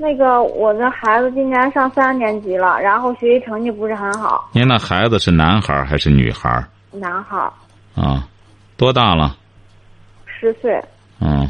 那个，我的孩子今年上三年级了，然后学习成绩不是很好。您那孩子是男孩还是女孩？男孩。啊，多大了？十岁。嗯。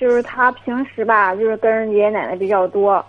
就是他平时吧，就是跟爷爷奶奶比较多。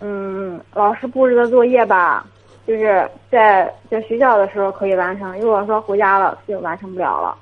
嗯，老师布置的作业吧，就是在在学校的时候可以完成，如果说回家了就完成不了了。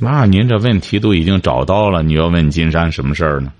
那您这问题都已经找到了，你要问金山什么事儿呢？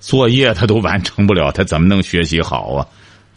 作业他都完成不了，他怎么能学习好啊？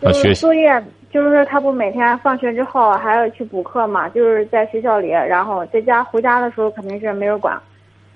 他学习作业就是说他不每天放学之后还要去补课嘛，就是在学校里，然后在家回家的时候肯定是没人管。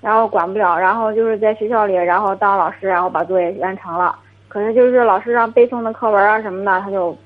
然后管不了，然后就是在学校里，然后当老师，然后把作业完成了。可是就是老师让背诵的课文啊什么的，他就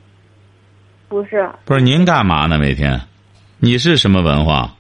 不是。不是您干嘛呢？每天，你是什么文化？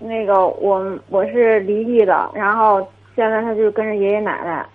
那个我我是离异的，然后现在他就跟着爷爷奶奶。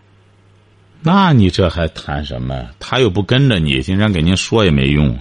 那你这还谈什么？他又不跟着你，经常给您说也没用。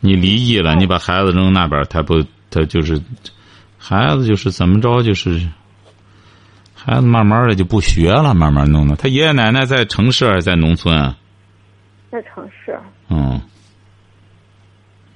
你离异了，你把孩子扔那边，他不，他就是。孩子就是怎么着，就是孩子慢慢的就不学了，慢慢弄的。他爷爷奶奶在城市还是在农村啊？在城市。嗯。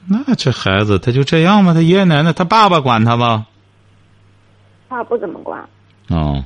那这孩子他就这样吗？他爷爷奶奶，他爸爸管他吧？他不怎么管。哦。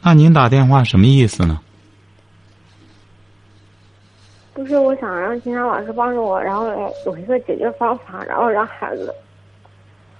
那您打电话什么意思呢？不是，我想让金山老师帮助我，然后有一个解决方法，然后让孩子。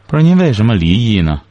不是您为什么离异呢？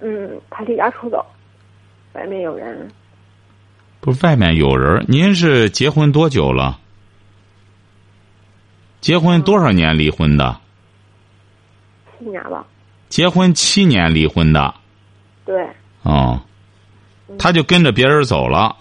嗯，他离家出走，外面有人。不是外面有人？您是结婚多久了？结婚多少年离婚的？七年了。结婚七年离婚的。对。哦。他就跟着别人走了。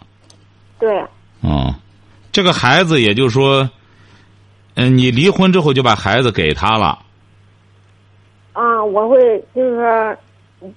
对。哦，这个孩子也就是说，嗯，你离婚之后就把孩子给他了。啊，我会就是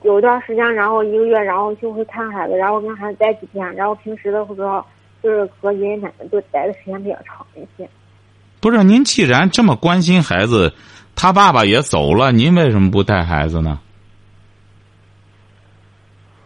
有段时间，然后一个月，然后就会看孩子，然后跟孩子待几天，然后平时的时候就是和爷爷奶奶就待的时间比较长一些。不是，您既然这么关心孩子，他爸爸也走了，您为什么不带孩子呢？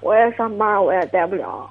我也上班，我也带不了。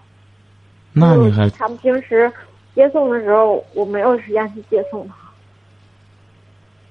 那你还他们平时接送的时候，我没有时间去接送他。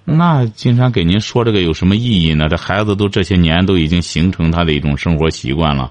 那经常给您说这个有什么意义呢？这孩子都这些年都已经形成他的一种生活习惯了，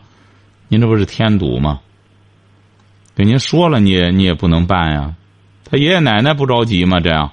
您这不是添堵吗？给您说了，你也你也不能办呀。他爷爷奶奶不着急吗？这样？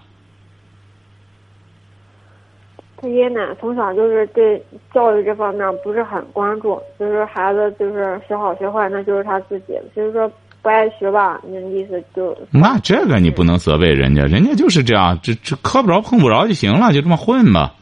他爷爷奶奶从小就是对教育这方面不是很关注，就是孩子就是学好学坏，那就是他自己。所以说。不爱学吧？那意思就那这个你不能责备人家，人家就是这样，这这磕不着碰不着就行了，就这么混吧。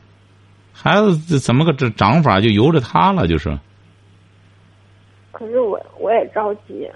孩子怎么个这长法就由着他了，就是。可是我我也着急。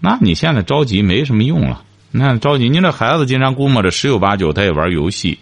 那你现在着急没什么用了。那着急，您这孩子经常估摸着十有八九他也玩游戏，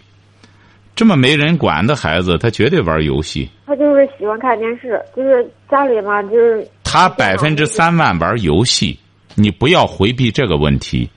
这么没人管的孩子，他绝对玩游戏。他就是喜欢看电视，就是家里嘛，就是。他百分之三万玩游戏。你不要回避这个问题，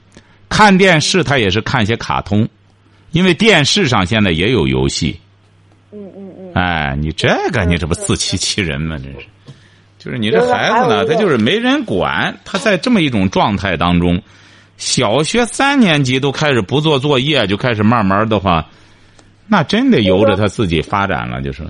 看电视他也是看些卡通，因为电视上现在也有游戏。嗯嗯嗯。哎，你这个你这不自欺欺人吗？真是，就是你这孩子呢，他就是没人管，他在这么一种状态当中，小学三年级都开始不做作业，就开始慢慢的话，那真得由着他自己发展了，就是。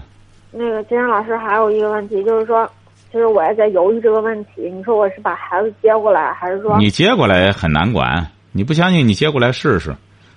那个金山老师还有一个问题，就是说。其实我也在犹豫这个问题。你说我是把孩子接过来，还是说你接过来很难管？你不相信，你接过来试试。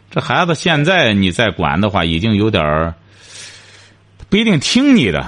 这孩子现在你再管的话，已经有点儿不一定听你的。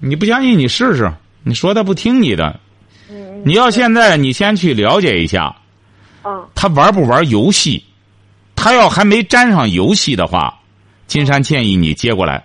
你不相信，你试试。你说他不听你的，你要现在你先去了解一下。嗯。他玩不玩游戏？他要还没沾上游戏的话，金山建议你接过来。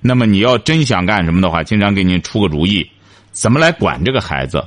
那么你要真想干什么的话，金山给您出个主意。怎么来管这个孩子？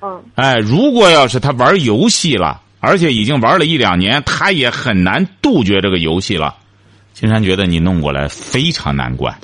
嗯哎，如果要是他玩游戏了，而且已经玩了一两年，他也很难杜绝这个游戏了。金山觉得你弄过来非常难管，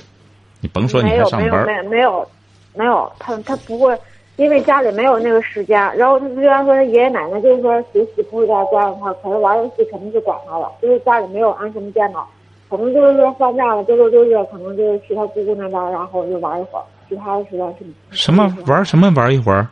你甭说你没有没有还上班，没有没有没有，他他不会，因为家里没有那个时间。然后他虽然说他爷爷奶奶就是说学习不会在家让他，可是玩游戏肯定就管他了，就是家里没有安什么电脑，可能就是说放假了周六周日可能就是去他姑姑那边，然后就玩一会儿，其他的时间是什么玩什么玩一会儿，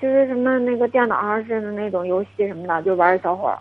就是什么那个电脑上是那种游戏什么的，就玩一小会儿。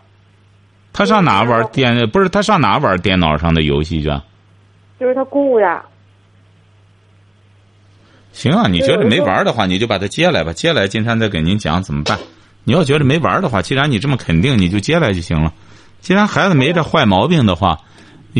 他上哪玩电？不是他上哪玩电脑上的游戏去？就是他姑姑呀，行啊，你觉得没玩的话，你就把他接来吧。接来，金山再给您讲怎么办。你要觉得没玩的话，既然你这么肯定，你就接来就行了。既然孩子没这坏毛病的话，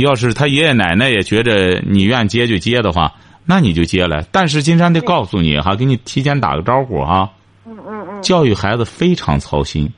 要是他爷爷奶奶也觉着你愿接就接的话，那你就接来。但是金山得告诉你哈，给你提前打个招呼哈。嗯嗯嗯，教育孩子非常操心，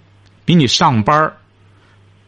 比你上班儿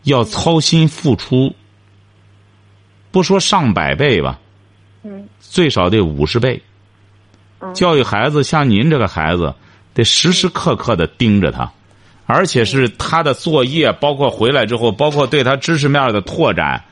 要操心付出，不说上百倍吧，嗯最少得五十倍。嗯教育孩子，像您这个孩子，得时时刻刻的盯着他，而且是他的作业，包括回来之后，包括对他知识面的拓展。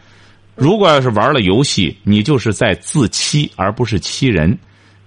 如果要是玩了游戏，你就是在自欺，而不是欺人，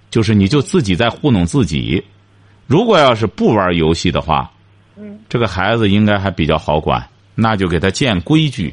就是你就自己在糊弄自己。如果要是不玩游戏的话，嗯这个孩子应该还比较好管，那就给他建规矩，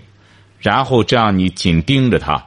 然后这样你紧盯着他，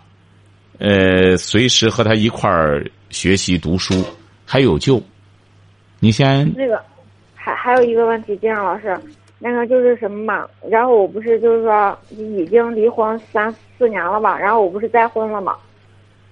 呃，随时和他一块儿学习读书，还有救。你先那个还还有一个问题，金阳老师，那个就是什么嘛？然后我不是就是说已经离婚三四年了吧？然后我不是再婚了嘛？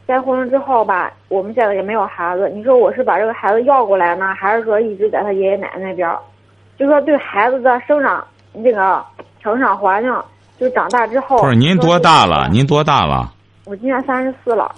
再婚了之后吧，我们现在也没有孩子。你说我是把这个孩子要过来呢，还是说一直在他爷爷奶奶那边儿？就说对孩子的生长那个成长环境，就长大之后。不是您多大了？您多大了？我今年三十四了。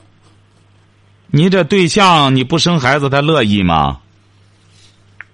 你这对象你不生孩子，他乐意吗？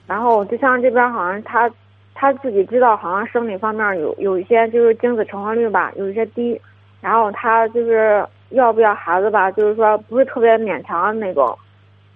然后我对象这边好像他他自己知道，好像生理方面有有一些就是精子成活率吧，有一些低。然后他就是要不要孩子吧，就是说不是特别勉强的那种，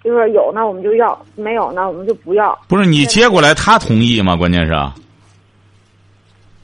就是有呢我们就要，没有呢我们就不要。不是你接过来，他同意吗？关键是，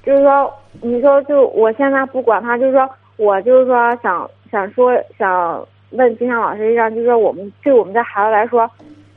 就是说，你说就我现在不管他，就是说我就是说想想说想问金山老师一下，就是说我们对我们家孩子来说，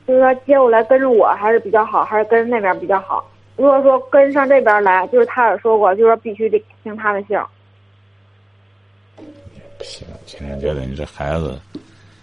就是说接过来跟着我还是比较好，还是跟着那边比较好？如果说跟上这边来，就是他也说过，就是说必须得听他的姓。行，今天觉得你这孩子，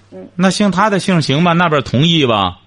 嗯，那姓他的姓行吧？那边同意吧？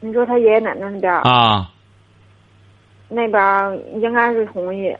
你说他爷爷奶奶那边、啊，那边应该是同意。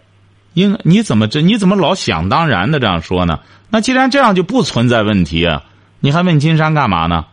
应你怎么这？你怎么老想当然的这样说呢？那既然这样，就不存在问题啊！你还问金山干嘛呢？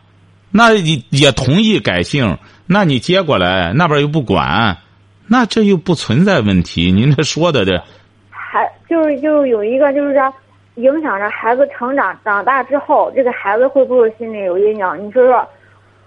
那也也同意改姓，那你接过来，那边又不管，那这又不存在问题。您这说的这，还就是就有一个就是说，影响着孩子成长，长大之后，这个孩子会不会心里有阴影？你说说，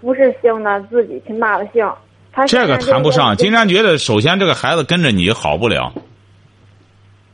不是姓的自己亲爸的姓，他这个谈不上。金经常山觉得，首先这个孩子跟着你好不了。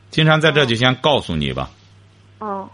金山在这就先告诉你吧，嗯，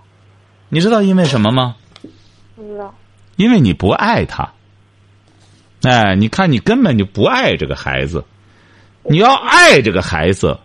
你知道因为什么吗？不知道。因为你不爱他。哎，你看你根本就不爱这个孩子，你要爱这个孩子，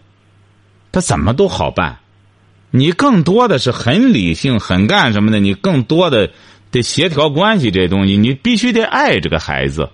他怎么都好办。你更多的是很理性、很干什么的，你更多的得协调关系这东西，你必须得爱这个孩子。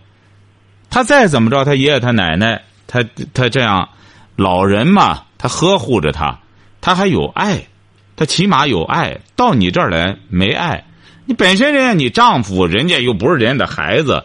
他再怎么着，他爷爷他奶奶，他他这样，老人嘛，他呵护着他，他还有爱，他起码有爱。到你这儿来没爱，你本身人家你丈夫，人家又不是人家的孩子，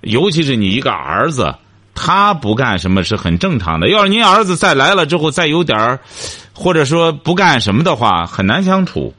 尤其是你一个儿子，他不干什么是很正常的。要是您儿子再来了之后再有点儿，或者说不干什么的话，很难相处。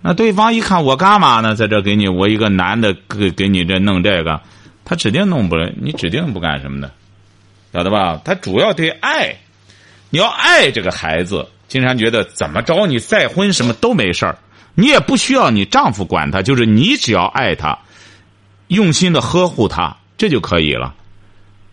那对方一看我干嘛呢？在这给你我一个男的给给你这弄这个，他指定弄不了，你指定不干什么的，晓得吧？他主要得爱，你要爱这个孩子。金山觉得怎么着你再婚什么都没事儿，你也不需要你丈夫管他，就是你只要爱他，用心的呵护他，这就可以了。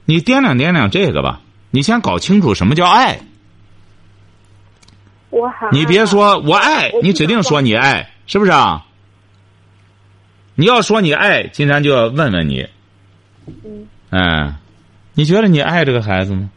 你掂量掂量这个吧，你先搞清楚什么叫爱。我好你别说我爱，你指定说你爱，是不是啊？你要说你爱，金山就要问问你，嗯嗯，你觉得你爱这个孩子吗？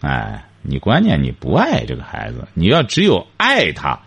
哎，你关键你不爱这个孩子，你要只有爱他。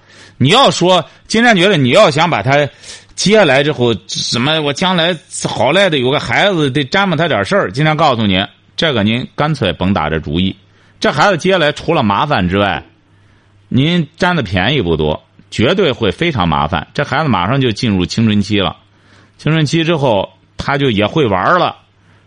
你要说，金山觉得你要想把他接来之后，什么我将来好赖的有个孩子得沾吧他点事儿。金山告诉你，这个您干脆甭打这主意。这孩子接来除了麻烦之外，您占的便宜不多，绝对会非常麻烦。这孩子马上就进入青春期了，青春期之后他就也会玩了，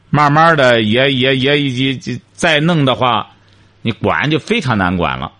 慢慢的也也也也再弄的话。你管就非常难管了，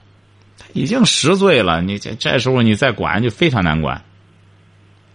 已经十岁了，你这这时候你再管就非常难管。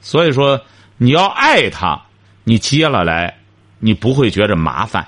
所以说，你要爱他，你接了来，你不会觉着麻烦，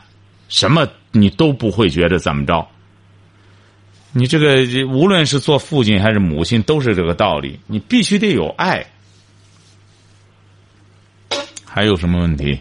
什么你都不会觉得怎么着。你这个无论是做父亲还是母亲，都是这个道理，你必须得有爱。还有什么问题？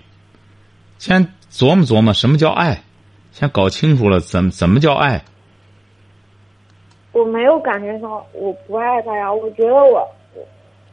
先琢磨琢磨什么叫爱，先搞清楚了怎么怎么叫爱。我没有感觉到我不爱他呀，我觉得我。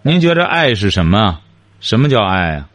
您觉得爱是什么？什么叫爱啊？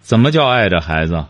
怎么叫爱这孩子？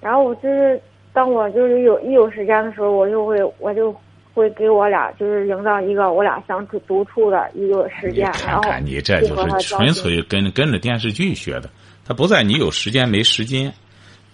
然后我就是当我就是有一有时间的时候，我就会我就会给我俩就是营造一个我俩相处独处的一个时间。看看你这就是纯粹跟跟着电视剧学的，他不在你有时间没时间。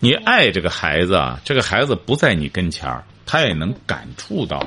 你爱这个孩子，这个孩子不在你跟前儿。他也能感触到，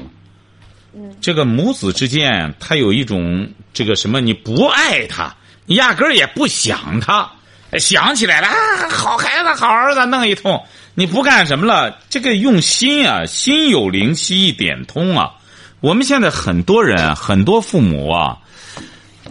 这个母子之间，他有一种这个什么？你不爱他，你压根儿也不想他，想起来了，啊，好孩子，好儿子，弄一通，你不干什么了？这个用心啊，心有灵犀一点通啊。我们现在很多人，很多父母啊，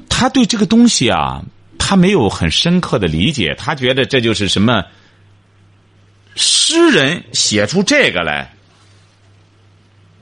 他对这个东西啊，他没有很深刻的理解，他觉得这就是什么？诗人写出这个来。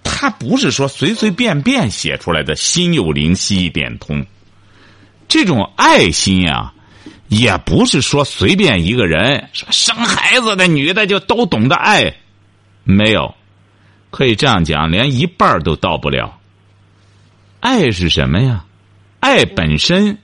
他不是说随随便便写出来的，心有灵犀一点通。这种爱心呀，也不是说随便一个人说生孩子的女的就都懂得爱，没有，可以这样讲，连一半都到不了。爱是什么呀？爱本身，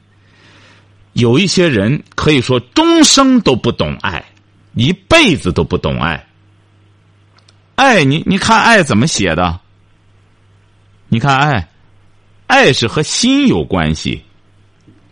有一些人可以说终生都不懂爱，一辈子都不懂爱。爱你，你看爱怎么写的？你看，爱，爱是和心有关系，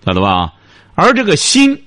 晓得吧？而这个心，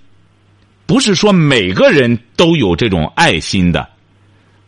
不是说每个人都有这种爱心的，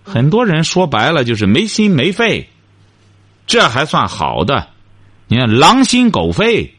很多人说白了就是没心没肺，这还算好的。你看狼心狗肺，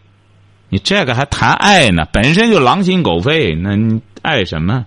你这个还谈爱呢？本身就狼心狗肺，那你爱什么？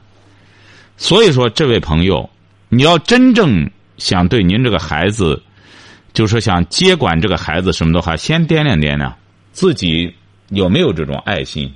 所以说，这位朋友，你要真正想对您这个孩子。就说想接管这个孩子什么的话，先掂量掂量自己有没有这种爱心。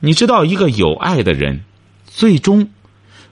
你知道，一个有爱的人，最终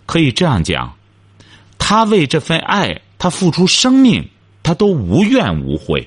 可以这样讲：他为这份爱，他付出生命，他都无怨无悔。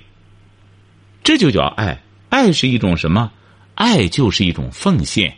这就叫爱。爱是一种什么？爱就是一种奉献，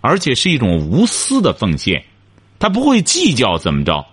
而且是一种无私的奉献。他不会计较怎么着。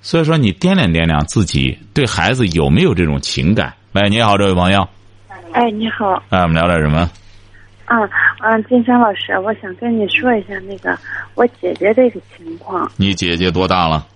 所以说，你掂量掂量自己对孩子有没有这种情感。喂，你好，这位朋友。哎，你好。哎，我们聊点什么？啊，嗯，金山老师，我想跟你说一下那个我姐姐这个情况。你姐姐多大了？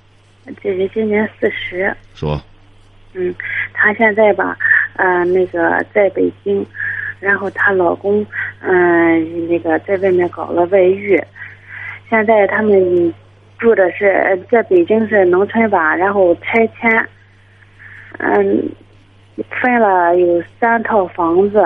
姐姐今年四十。说。嗯，她现在吧，呃，那个在北京，然后她老公，嗯，那个在外面搞了外遇，现在他们。住的是在北京是农村吧，然后拆迁，嗯，分了有三套房子，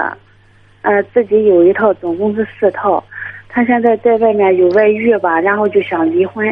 呃，自己有一套，总共是四套。他现在在外面有外遇吧，然后就想离婚，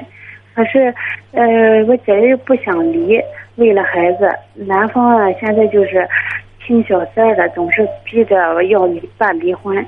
可是，呃，我姐又不想离，为了孩子，男方啊现在就是挺小三的，总是逼着要离办离婚。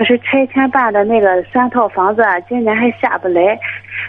可是拆迁办的那个三套房子啊，今年还下不来，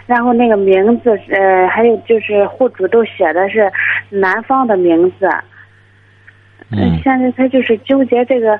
然后那个名字呃，还有就是户主都写的是男方的名字。嗯。现在他就是纠结这个，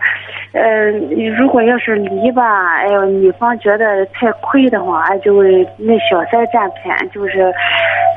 呃，如果要是离吧，哎呦，女方觉得太亏的话，就会那小三占便宜，就是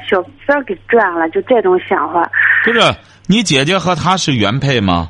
小三给赚了，就这种想法。不是，你姐姐和他是原配吗？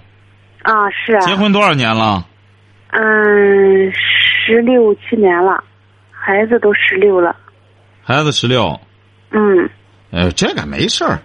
啊，是。结婚多少年了？嗯，十六七年了，孩子都十六了。孩子十六，嗯，呃，这个没事儿，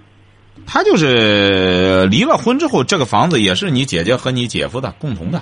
他就是离了婚之后，这个房子也是你姐姐和你姐夫的共同的。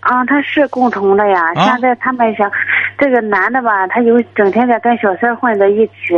啊，他是共同的呀。啊现在他们想，这个男的吧，他有整天在跟小三混在一起。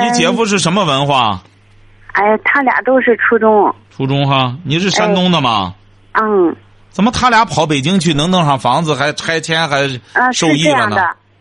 你姐嗯夫是什么文化？哎，他俩都是初中。初中哈？你是山东的吗？嗯，怎么他俩跑北京去能弄上房子，还拆迁还啊，受益了呢？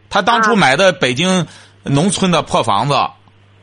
他当初啊买的北京农村的破房子，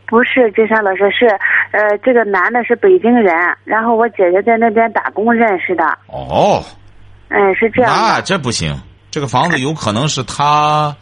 不是金山老师，是呃，这个男的是北京人，然后我姐姐在那边打工认识的。哦，嗯，是这样那的。这不行，这个房子有可能是他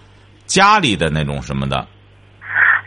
家里的那种什么的。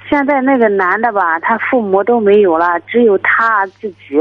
现在那个男的吧，他父母都没有了，只有他自己。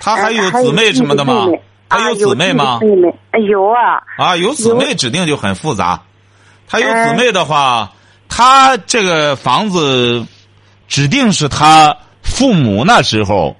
他还有呃姊妹什么的吗弟他有姊妹吗？妹妹呃有啊。啊，有姊妹指定就很复杂。他有哎姊妹的话，他这个房子指定是他父母那时候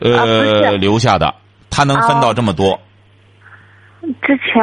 呃留下的，他能分到哦这么多。之前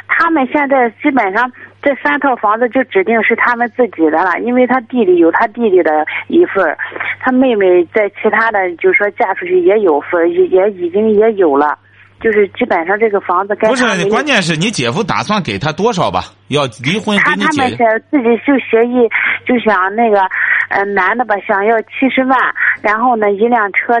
他们现在基本上这三套房子就指定是他们自己的了，因为他弟弟有他弟弟的一份儿，他妹妹在其他的就是说嫁出去也有份儿，也也已经也有了，就是基本上这个房子该不是关键是你姐夫打算给他多少吧？要离婚给你他他们自己就协议，就想那个，呃，男的吧想要七十万，然后呢一辆车，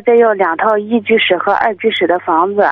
再要两套一居室和二居室的房子。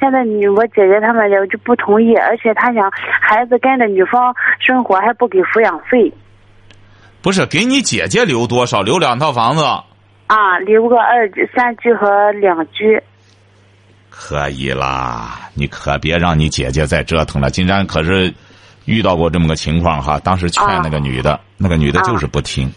现在你我姐姐他们就就不同意，而且他想孩子跟着女方生活还不给抚养费不是给你姐姐留多少？留两套房子啊，留个二居、三居和两居。可以啦，你可别让你姐姐再折腾了。金山可是遇到过这么个情况哈，当时劝那个女的，那个女的就是不听。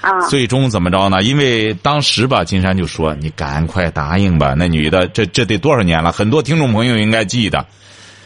啊，最终怎么着呢？因为当时吧，金山就说：“你赶快答应吧。”那女的，这这得多少年了？很多听众朋友应该记得。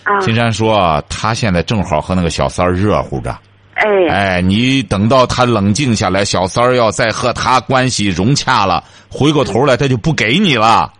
啊，金山说，他现在正好和那个小三儿热乎着。哎，哎，你等到他冷静下来，小三儿要再和他关系融洽了，回过头来他就不给你了。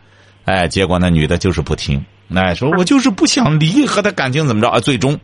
哎，结果那女的就是不听，哎，说我就是不想离，和他感情怎么着啊？最终，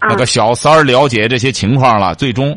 那个小三儿了解这些情况了，最终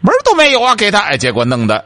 门都没有啊，给他，哎，结果弄得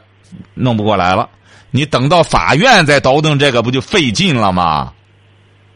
弄不过来了。你等到法院再倒腾这个，不就费劲了吗？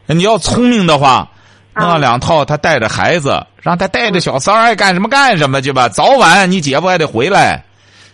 你要聪明的话，弄了两套，他带着孩子，让他带着小三儿爱干什么干什么去吧。早晚你姐夫还得回来。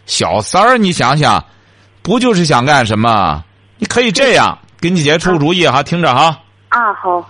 小三儿，你想想，不就是想干什么？你可以这样给你姐姐出个主意哈，听着哈。啊好，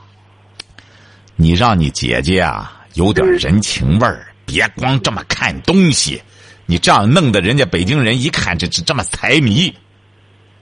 你让你姐姐啊有点人情味儿，别光这么看东西。你这样弄得人家北京人一看这这这么财迷，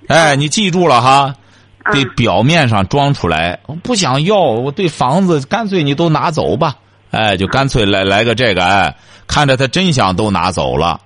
哎，你记住了哈，得表面上装出来，我不想要，我对房子干脆你都拿走吧，哎，就干脆来来个这个，哎，看着他真想都拿走了，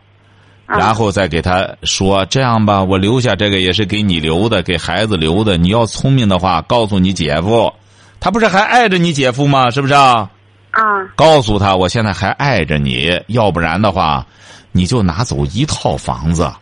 然后再给他说这样吧，我留下这个也是给你留的，给孩子留的，你要聪明的话，告诉你姐夫，他不是还爱着你姐夫吗？是不是啊？啊告诉他，我现在还爱着你，要不然的话，你就拿走一套房子。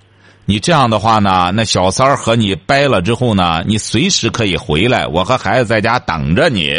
你这样的话呢，那小三儿和你掰了之后呢，你随时可以回来，我和孩子在家等着你，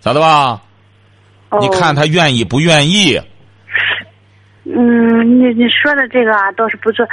咋的吧？哦你看他愿意不愿意？嗯，你你说的这个啊倒是不错。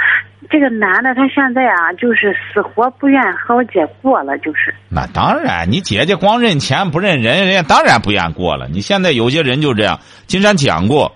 这个男的他现在啊，就是死活不愿和我姐过了，就是。那当然，你姐姐光认钱不认人，人家当然不愿过了。你现在有些人就这样，金山讲过，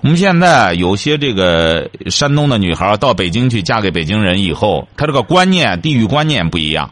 我们现在有些这个山东的女孩到北京去嫁给北京人以后，她这个观念、地域观念不一样。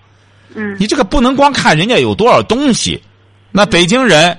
嗯你这个不能光看人家有多少东西，那北京人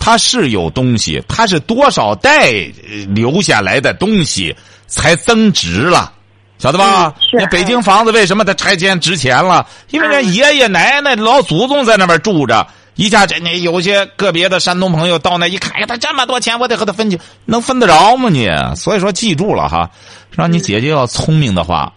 他是有东西，他是多少代呃留下来的东西才增值了，晓得吧那北京房子为什么它拆迁值钱了？因为人爷爷奶奶老祖宗在那边住着。一下这你有些个别的山东朋友到那一看，哎呀，他这么多钱，我得和他分去，能分得着吗你？所以说记住了哈，让你姐姐要聪明的话，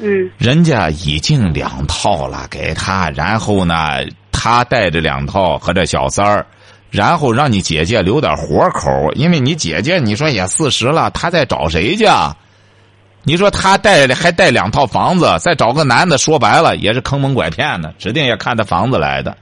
嗯人家已经两套了，给他，然后呢，他带着两套和这小三儿，然后让你姐姐留点活口，因为你姐姐你说也四十了，她在找谁去啊？你说她带还带两套房子，再找个男的，说白了也是坑蒙拐骗的，指定也看他房子来的，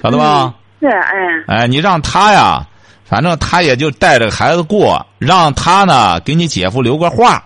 晓得吧？是哎哎，你让他呀，反正他也就带着孩子过，让他呢给你姐夫留个话。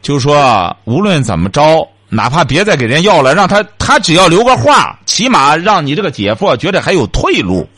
就说无论怎么着，哪怕别再给人要了，让他他只要留个话，起码让你这个姐夫觉得还有退路。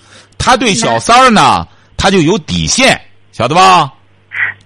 他对小三儿呢，他就有底线，晓得吧？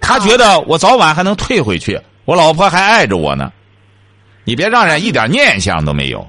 他觉得我早晚还能退回去，我老婆还爱着我呢。你别让人一点念想都没有。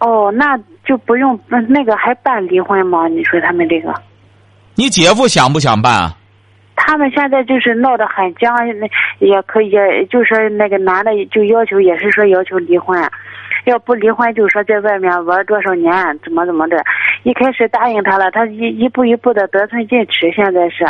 哦，那就不用那那个还办离婚吗？你说他们这个，你姐夫想不想办啊？他们现在就是闹得很僵，那也可以，就说那个男的就要求也是说要求离婚，要不离婚就说在外面玩多少年，怎么怎么的。一开始答应他了，他一一步一步的得寸进尺，现在是。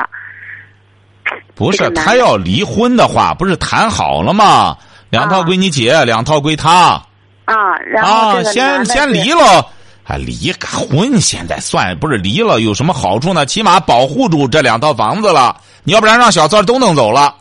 不是他要离婚的话，不是谈好了吗？两套归你姐，两套归他。啊，然后，先先离了，啊，离个婚现在算不是离了，有什么好处呢？起码保护住这两套房子了，你要不然让小三都弄走了，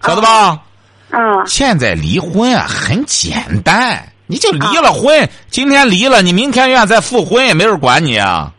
晓得吧？啊现在离婚啊很简单，你就离了婚，今天离了，你明天愿再复婚也没人管你啊。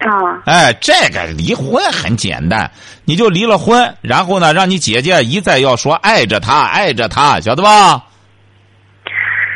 啊哎，这个离婚很简单，你就离了婚，然后呢，让你姐姐一再要说爱着他，爱着他，晓得吧？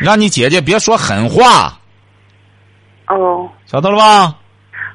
让你姐姐别说狠话，哦晓得了吧？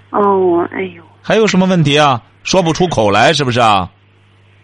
哦，哎呦，还有什么问题啊？说不出口来是不是啊？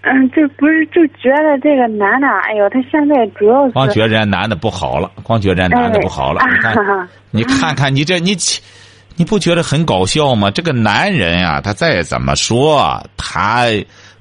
嗯，就不是就觉得这个男的，哎呦，他现在主要是光觉着人男的不好了，光觉着人男的不好了。哎你看，啊 你看看你这你，你不觉得很搞笑吗？这个男人呀、他再怎么说，他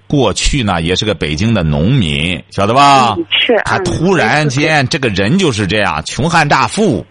过去呢也是个北京的农民，晓得吧？嗯是嗯他突然间这个人就是这样，穷汉大富，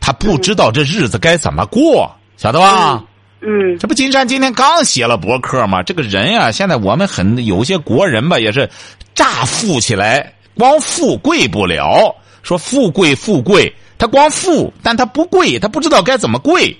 他不知道这日子该怎么过，晓得吧？嗯嗯这不金山今天刚写了博客吗？这个人呀、现在我们很有些国人吧，也是乍富起来，光富贵不了。说富贵富贵，他光富，但他不贵，他不知道该怎么贵，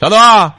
晓得吧？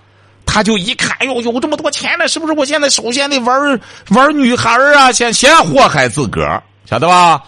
他就一看，哎呦，有这么多钱呢，是不是？我现在首先得玩玩女孩啊，先先祸害自个儿，晓得吧？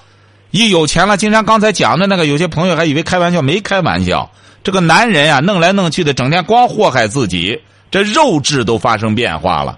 一有钱了，金山刚才讲的那个，有些朋友还以为开玩笑，没开玩笑。这个男人呀、弄来弄去的，整天光祸害自己，这肉质都发生变化了。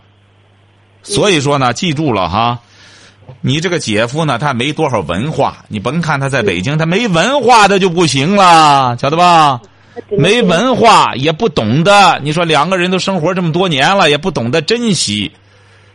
所以说呢，记住了哈，你这个姐夫呢，他没多少文化，你甭看他在北京，他没文化的就不行了，晓得吧？没文化也不懂得，你说两个人都生活这么多年了，也不懂得珍惜。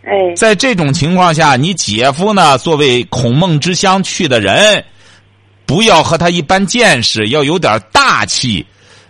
哎在这种情况下，你姐夫呢，作为孔孟之乡去的人，不要和他一般见识，要有点大气。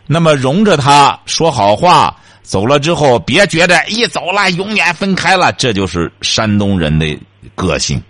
那么容着他说好话，走了之后，别觉得一走了永远分开了，这就是山东人的个性。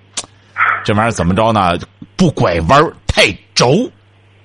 这玩意儿怎么着呢？不拐弯儿太轴，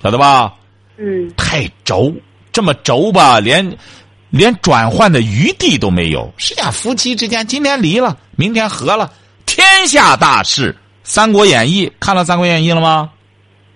晓得吧？嗯太轴，这么轴吧，连连转换的余地都没有。是呀，夫妻之间今天离了，明天和了，天下大事。《三国演义》看了《三国演义》了吗？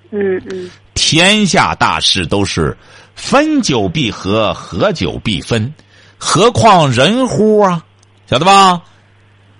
嗯嗯天下大事都是分久必合，合久必分，何况人乎啊？晓得吧？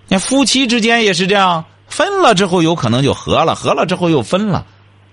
你夫妻之间也是这样，分了之后有可能就和了，和了之后又分了，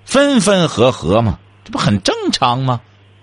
分分合合嘛，这不很正常吗？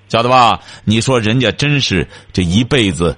晓得吧？你说人家真是这一辈子，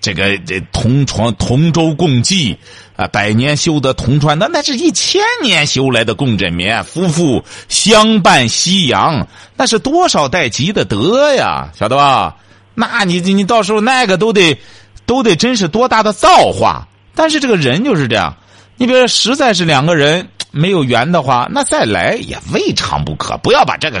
这个这同床同舟共济啊，百年修得同船，那那是一千年修来的共枕眠，夫妇相伴夕阳，那是多少代积的德呀，晓得吧？那你你到时候那个都得都得真是多大的造化。但是这个人就是这样，你比如说实在是两个人没有缘的话，那再来也未尝不可。不要把这个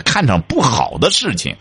看成不好的事情。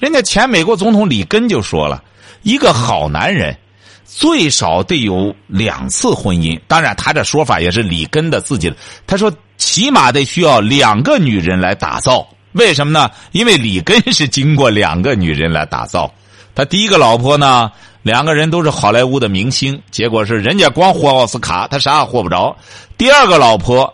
人家前美国总统里根就说了，一个好男人最少得有两次婚姻。当然，他这说法也是里根的自己的。他说，起码得需要两个女人来打造。为什么呢？因为里根是经过两个女人来打造。他第一个老婆呢，两个人都是好莱坞的明星，结果是人家光获奥斯卡，他啥也获不着。第二个老婆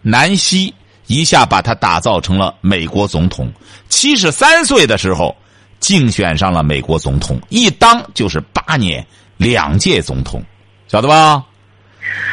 南希一下把他打造成了美国总统。七十三岁的时候，竞选上了美国总统，一当就是八年，两届总统，晓得吧？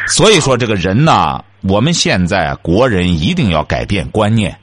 所以说，这个人呐，我们现在国人一定要改变观念。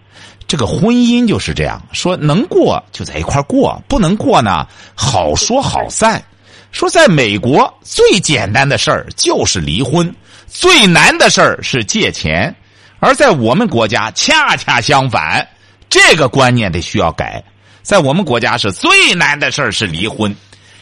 这个婚姻就是这样说，能过就在一块过，不能过呢，好说好散。说在美国最简单的事儿就是离婚，最难的事儿是借钱，而在我们国家恰恰相反，这个观念得需要改。在我们国家是最难的事儿是离婚，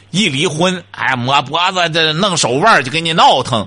一离婚，哎，抹脖子这弄手腕就给你闹腾。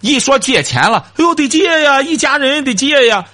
一说借钱了，哎呦得借呀，一家人得借呀，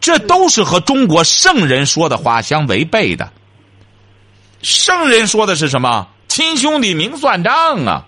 这都是和中国圣人说的话相违背的。圣人说的是什么？亲兄弟明算账啊。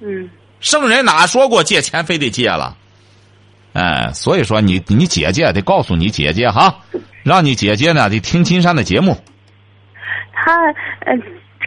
嗯圣人哪说过借钱非得借了？哎，所以说你你姐姐得告诉你姐姐哈，让你姐姐呢得听金山的节目。他呃，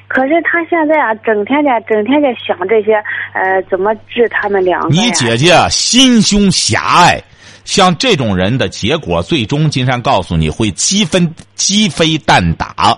可是他现在啊，整天在整天在想这些呃，怎么治他们两个你姐姐啊心胸狭隘，像这种人的结果，最终金山告诉你会鸡分鸡飞蛋打，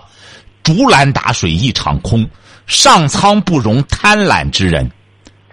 竹篮打水一场空，上苍不容贪婪之人，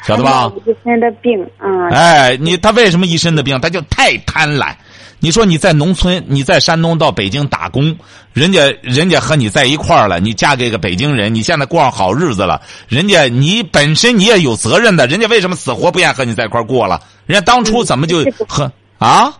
晓得吧？一身的病，啊，哎，你他为什么一身的病？他就太贪婪。你说你在农村，你在山东到北京打工，人家人家和你在一块儿了，你嫁给个北京人，你现在过上好日子了，人家你本身你也有责任的，人家为什么死活不愿意和你在一块儿过了？人家当初怎么就和啊？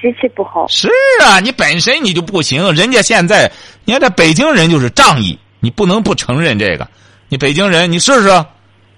脾气不好，是啊，你本身你就不行，人家现在你看这北京人就是仗义，你不能不承认这个。你北京人，你试试，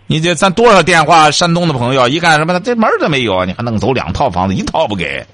你这咱多少电话，山东的朋友一干什么，这门儿都没有，你还弄走两套房子，一套不给。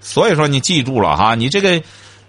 所以说你记住了哈，你这个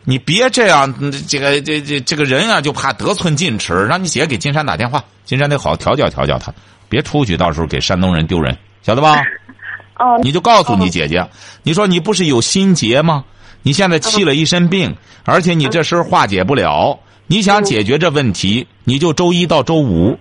你别这样，嗯这个这这这个人啊，就怕得寸进尺。让你姐给金山打电话，金山得好好调教调教他，别出去到时候给山东人丢人，晓得吧？哦，你就告诉你姐姐，你说你不是有心结吗？你现在气了一身病，而且你这事儿化解不了，你想解决这问题，你就周一到周五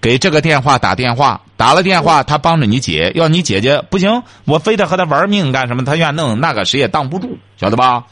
给这个电话打电话，打了电话他帮着你解，要你姐姐不行，我非得和他玩命干什么？他愿弄那个谁也挡不住，晓得吧？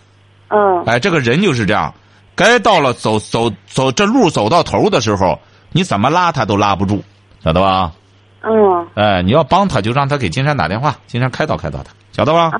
嗯哎，这个人就是这样，该到了走走走这路走到头的时候，你怎么拉他都拉不住，晓得吧？嗯哎，你要帮他，就让他给金山打电话，金山开导开导他，晓得吧？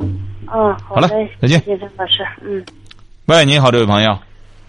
嗯，好嘞再见金山老师，嗯，喂，你好，这位朋友，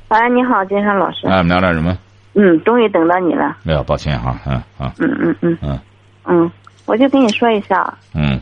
喂，你好，金山老师。哎，我们聊点什么？嗯，终于等到你了。没有，抱歉哈，嗯啊嗯嗯嗯嗯嗯，我就跟你说一下，嗯，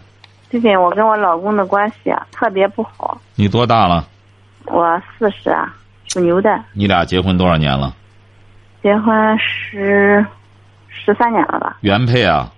最近我跟我老公的关系啊特别不好。你多大了？我四十啊，属牛的，你俩结婚多少年了？结婚十十三年了吧？原配啊，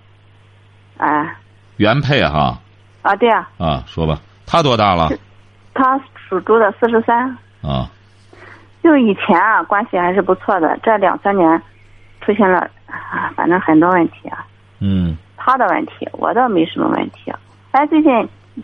哎，原配哈啊对啊，啊，说吧，他多大了？他属猪的，四十三。啊，就以前啊，关系还是不错的，这两三年出现了，啊反正很多问题啊。嗯，他的问题，我倒没什么问题。哎，最近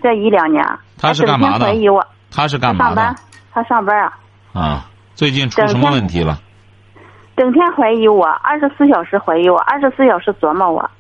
这一两年，他是干嘛的怀疑我，他是干嘛的上班？，他上班啊，啊，最近出什么问题了？整天怀疑我，二十四小时怀疑我，二十四小时琢磨我，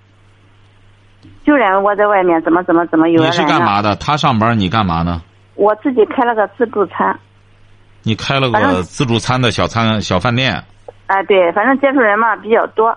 就认为我在外面怎么怎么怎么有你是。干嘛的？他上班，你干嘛呢？我自己开了个自助餐，你开了个自助餐的小餐小饭店。哎，对，反正接触人嘛比较多，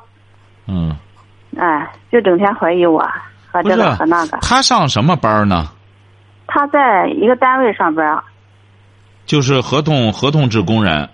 嗯，哎，就整天怀疑我和这个和那个。他上什么班呢？他在一个单位上班啊，就是合同合同制工人。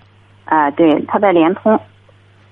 哎，对，他在联通。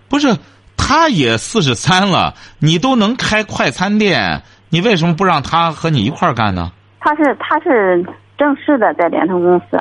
不是，他也四十三了，你都能开快餐店，你为什么不让他和你一块儿干呢？他是他是正式的在联通公司，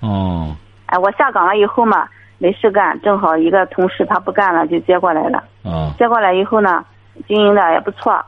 哦，哎，我下岗了以后嘛，没事干，正好一个同事他不干了，就接过来了。啊接过来以后呢，经营的也不错，啊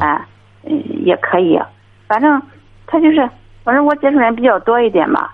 哎，嗯，也可以。反正他就是，反正我接触人比较多一点嘛。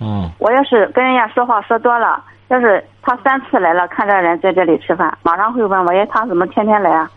嗯我要是跟人家说话说多了，要是他三次来了，看这人在这里吃饭，马上会问我，哎，他怎么天天来啊？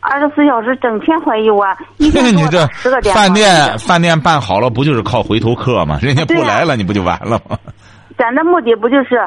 二十四小时整天怀疑我，一天你这我打十个电话。饭店饭店办好了，不就是靠回头客吗？人家不来了，你不就完了吗？咱的目的不就是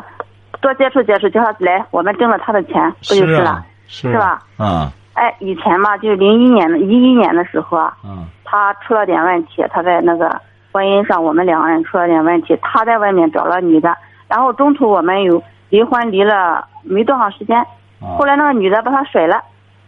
多接触接触，叫他来，我们挣了他的钱，不就是了？啊，是是吧？嗯哎，以前嘛，就是零一年的一一年的时候啊，啊他出了点问题，他在那个婚姻上，我们两个人出了点问题，他在外面找了女的，然后中途我们有离婚，离了没多长时间，啊后来那个女的把他甩了，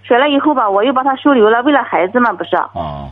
甩了以后吧，我又把他收留了，为了孩子嘛，不是？啊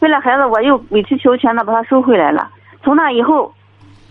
为了孩子，我又委曲求全的把他收回来了。从那以后，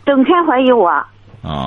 整天怀疑我。啊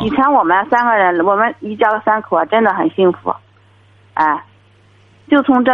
以前我们三个人，我们一家三口啊，真的很幸福。哎，就从这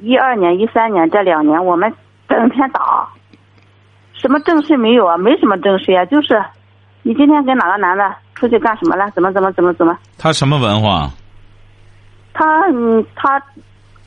一二年、一三年这两年，我们整天打，什么正事没有啊？没什么正事呀、就是你今天跟哪个男的出去干什么了？怎么怎么怎么怎么？他什么文化？他嗯，他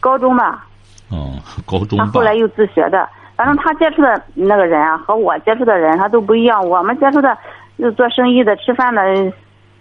高中吧，哦，高中他后。来又自学的。反正他接触的那个人啊，和我接触的人他都不一样。我们接触的，就做生意的、吃饭的，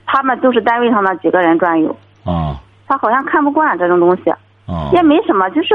他们都是单位上的几个人转悠。啊他好像看不惯这种东西，啊也没什么，就是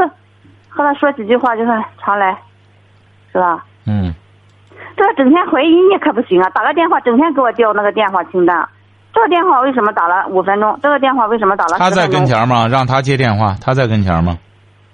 和他说几句话，就是常来，是吧？嗯这整天怀疑你可不行啊！打个电话，整天给我调那个电话清单。这个电话为什么打了五分钟？这个电话为什么打了他在？跟前吗？让他接电话，他在跟前吗？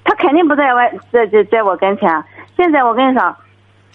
他肯定不在外，在在在我跟前。现在我跟你说，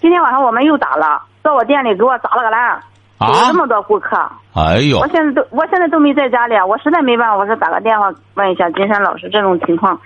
今天晚上我们又打了，到我店里给我砸了个烂，有啊这！么多顾客。哎呦我，现在都我现在都没在家里，我实在没办法，我说打个电话问一下金山老师这种情况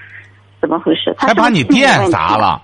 怎么回事？他还把你店砸了。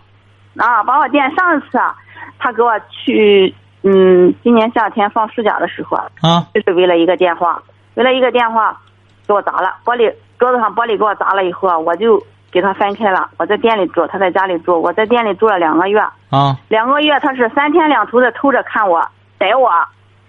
啊！把我店上一次啊，他给我去，嗯，今年夏天放暑假的时候啊，啊就是为了一个电话，为了一个电话，给我砸了玻璃，桌子上玻璃给我砸了以后啊，我就给他分开了。我在店里住，他在家里住，我在店里住了两个月，啊！两个月他是三天两头的偷着看我，逮我，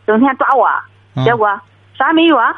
整天抓我，嗯结果啥没有啊。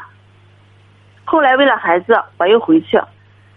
后来为了孩子，我又回去，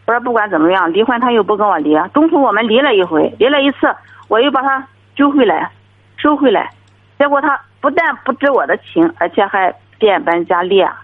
我说不管怎么样，离婚他又不跟我离，中途我们离了一回，离了一次，我又把他揪回来，收回来，结果他不但不知我的情，而且还变本加厉，啊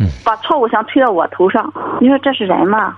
嗯把错误想推到我头上，你说这是人吗？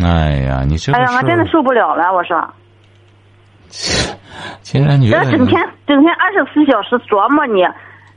哎呀，你这哎呀，我真的，受不了了，我说。竟然觉得这整天整天二十四小时琢磨你，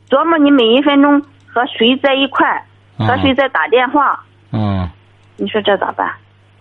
琢磨你每一分钟和谁在一块儿，和谁在打电话，嗯，你说这咋办？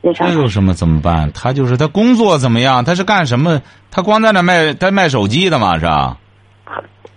这有什么怎么办？他就是他工作怎么样？他是干什么？他光在那卖他卖手机的嘛是吧？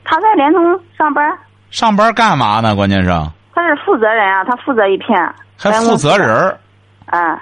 他在联通上班，上班干嘛呢？关键是他是负责人啊，他负责一片，还负责人儿，啊，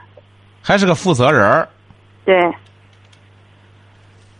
还是个负责人儿。对，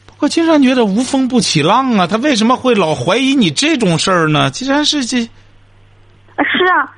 不过金山觉得无风不起浪啊，他为什么会老怀疑你这种事儿呢？既然是这，是啊，哎，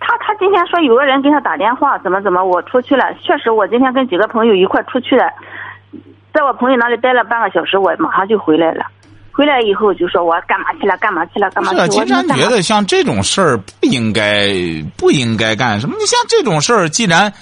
他他他今天说有个人给他打电话，怎么怎么，我出去了，确实我今天跟几个朋友一块出去了，在我朋友那里待了半个小时，我马上就回来了。回来以后就说我干嘛去了，干嘛去了，干嘛去了。是啊，金山我说干嘛觉得像这种事儿不应该不应该干什么。你像这种事儿，既然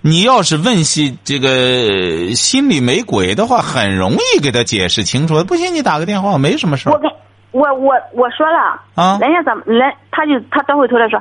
你要是问心这个心里没鬼的话，很容易给他解释清楚。不行，你打个电话，没什么事儿我跟我我我说了，啊人家怎么人他就他倒回头来说，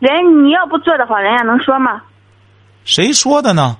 人你要不做的话，人家能说吗？谁说的呢？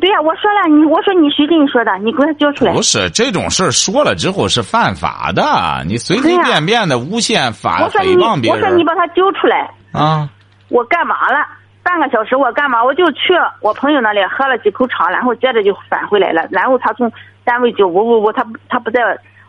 对呀、我说了，你我说你谁跟你说的？你给我交出来不。是这种事儿说了之后是犯法的，你随随便便的诬陷、反诽谤别人我说你把他揪出来，啊。我干嘛了？半个小时我干嘛？我就去我朋友那里喝了几口茶，然后接着就返回来了。然后他从单位就我我我，他他不在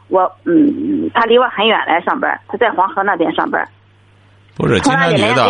我嗯，他离我很远来上班，他在黄河那边上班。不是，从金山觉得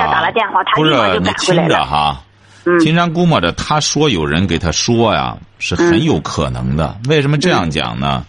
不是你听着哈，嗯金山估摸着他说有人给他说呀，是很有可能的。为什么这样讲呢？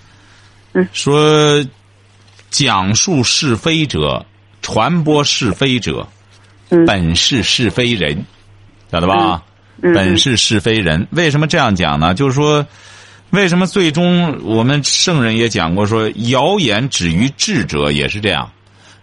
嗯说讲述是非者，传播是非者，嗯本是是非人，晓得吧？嗯本是是非人。为什么这样讲呢？就是说，为什么最终我们圣人也讲过说，谣言止于智者也是这样。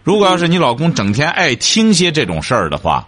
如果要是你老公整天爱听些这种事儿的话，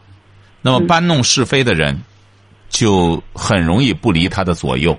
那么搬弄是非的人就很容易不离他的左右，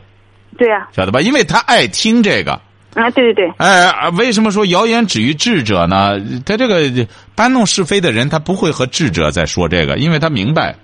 对呀、晓得吧？因为他爱听这个。啊，对对对，哎，啊为什么说谣言止于智者呢？他这个搬弄是非的人，他不会和智者在说这个，因为他明白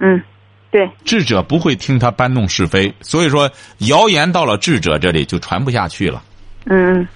嗯，对，智者不会听他搬弄是非，所以说谣言到了智者这里就传不下去了。嗯嗯，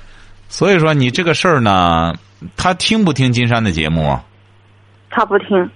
所以说你这个事儿呢，他听不听金山的节目啊？他不听，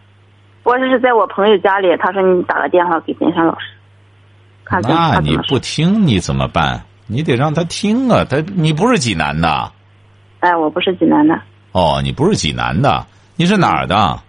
我这是在我朋友家里，他说你打个电话给金山老师，那你不。听你怎么办？你得让他听啊！他你不是济南的哎，我不是济南的，哦，你不是济南的，你是哪儿的？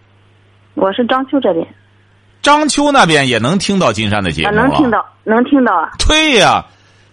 我是章丘这边，章丘那边也能听到金山的节啊，目、能听。到，能听到啊。对呀、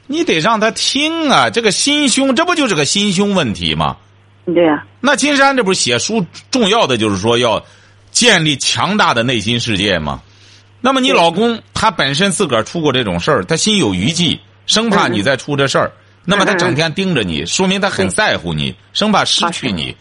你得让他听啊！这个心胸，这不就是个心胸问题吗？对呀、那金山这不是写书重要的就是说要建立强大的内心世界吗？那么你老公他本身自个儿出过这种事儿，他心有余悸，生怕你再出这事儿，那么他整天盯着你，说明他很在乎你，生怕失去你。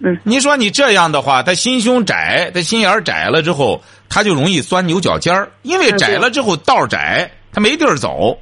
嗯你说你这样的话，他心胸窄，他心眼窄了之后，他就容易钻牛角尖儿，因为嗯窄了之后道窄，他没地儿走。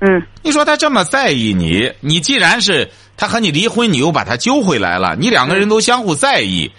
嗯你说他这么在意你，你既然是他和你离婚，你又把他揪回来了，你两个人都相互在意，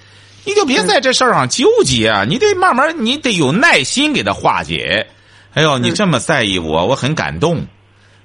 你就别在这事儿上纠结啊！你得慢慢，你得有耐心给他化解。哎呦，你这么在意我，我很感动。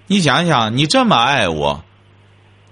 你想想，你这么爱我，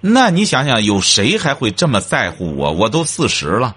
那你想想，有谁还会这么在乎我？我都四十了，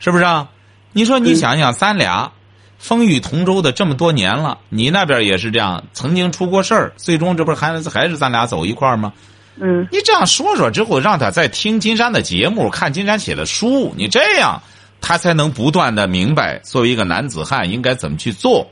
是不是啊？你说你想想，咱俩风雨同舟的这么多年了，你那边也是这样，曾经出过事儿，最终这不是还还是咱俩走一块儿吗？嗯你这样说说之后，让他再听金山的节目，看金山写的书，你这样他才能不断的明白，作为一个男子汉应该怎么去做，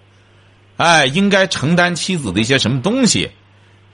哎，应该承担妻子的一些什么东西。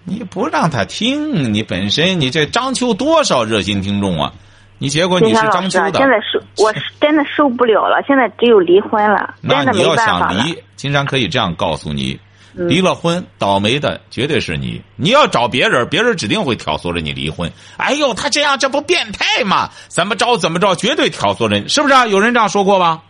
你不让他听，你本身你这章丘多少热心听众啊？你结果你是金山老师啊，章丘的，现在受我是真的受不了了，现在只有离婚了，那你要。想离，金山可以这样告诉你：嗯离了婚，倒霉的绝对是你。你要找别人，别人指定会挑唆着你离婚。哎呦，他这样，这不变态吗？怎么着怎么着，绝对挑唆人，是不是啊？有人这样说过吧？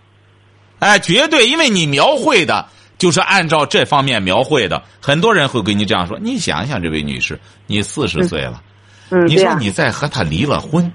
哎，绝对，因为你描绘的就是按照这方面描绘的，很多人会跟你这样说。你想想，这位女士，你四十岁了。嗯，你说你再和他离了婚，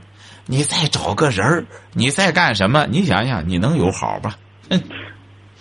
你再找个人儿，你再干什么？你想想，你能有好吧？哼，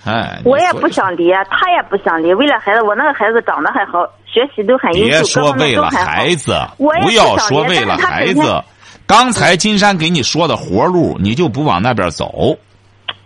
哎，我也不想离，他也不想离。为了孩子，我那个孩子长得还好，学习都很优秀，别说为了孩子，不要说为了孩子。刚才金山给你说的活路，你就不往那边走，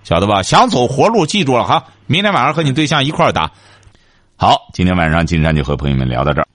晓得吧？想走活路，记住了哈。明天晚上和你对象一块儿打。好，今天晚上金山就和朋友们聊到这儿。